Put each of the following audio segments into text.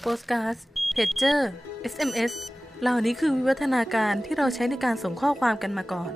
โปสการ์ดเพจเจอร์ SMS เหล่านี้คือวิวัฒนาการที่เราใช้ในการส่งข้อความกันมาก่อน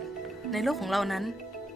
ในโลกของเรานั้น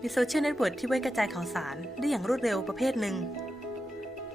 มีโซเชียลเน็ตเวิร์กที่ไว้กระจายข่าวสารได้อย่างรวดเร็วประเภทหนึ่ง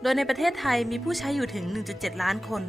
โดยในประเทศไทยมีผู้ใช้อยู่ถึง 1.7 ล้านคน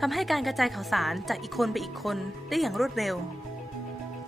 ทำให้การกระจายข่าวสารจากอีกคนไปอีกคนได้อย่างรวดเร็ว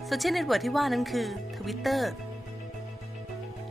โซเชียลเน็ตเวิร์กที่ว่านั้นคือ Twitter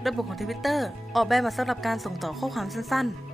ระบบของ Twitter ออกแบบมาสำหรับการส่งต่อข้อความสั้นๆ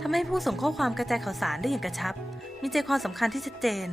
ทำให้ผู้ส่งข้อความกระจายข่าวสารได้อย่างกระชับ มีใจความสำคัญที่ชัดเจน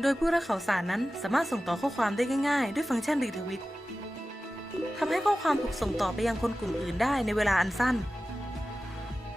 โดยผู้รับข่าวสารนั้นสามารถส่งต่อข้อความได้ง่าย ๆ ด้วยฟังก์ชันรีทวิตทำให้ข้อความถูกส่งต่อไปยังคนกลุ่มอื่นได้ในเวลาอันสั้น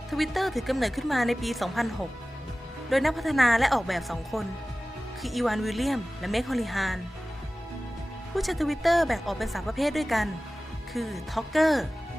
Twitter ถือกำเนิดขึ้นมาในปี 2006 โดยนักพัฒนาและออกแบบสองคน คืออีวานวิลเลียม และเมคฮอลลิฮาน ผู้ใช้ Twitter แบ่งออกเป็น3ประเภทด้วยกัน คือ Talker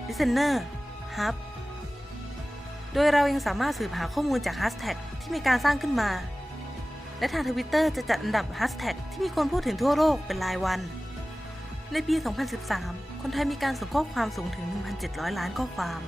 Listener Hub โดยเรายังสามารถสืบหาข้อมูลจาก Hashtag ที่มีการสร้างขึ้นมา และทาง Twitter จะจัดอันดับ Hashtag ที่มีคนพูดถึงทั่วโลกเป็นรายวัน ในปี 2013 คนไทยมีการส่งข้อความสูงถึง 1,700 ล้านข้อความ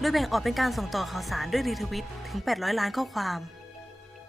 โดยแบ่งออกเป็นการส่งต่อข่าวสารด้วยรีทวิตถึง 800 ล้านข้อความ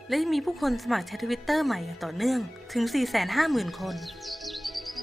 และยังมีผู้คนสมัครใช้ Twitter ใหม่อย่างต่อเนื่องถึง 450,000 คน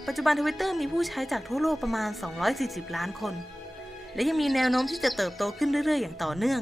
ปัจจุบัน Twitter มีผู้ใช้จากทั่วโลกประมาณ 240 ล้านคน และยังมีแนวโน้มที่จะเติบโตขึ้นเรื่อยๆ อย่างต่อเนื่อง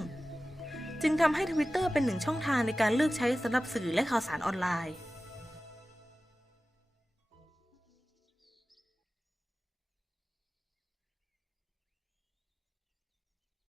จึงทำให้ทวิตเตอร์เป็นหนึ่งช่องทางในการเลือกใช้สำหรับสื่อและข่าวสารออนไลน์